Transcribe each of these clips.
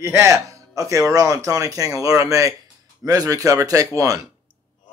Yeah. Okay, we're rolling Tony King and Laura May. Misery cover, take one.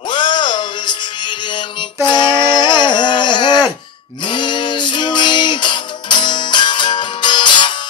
World is treating me bad. Misery.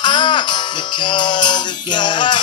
I'm the kind of guy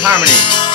harmony.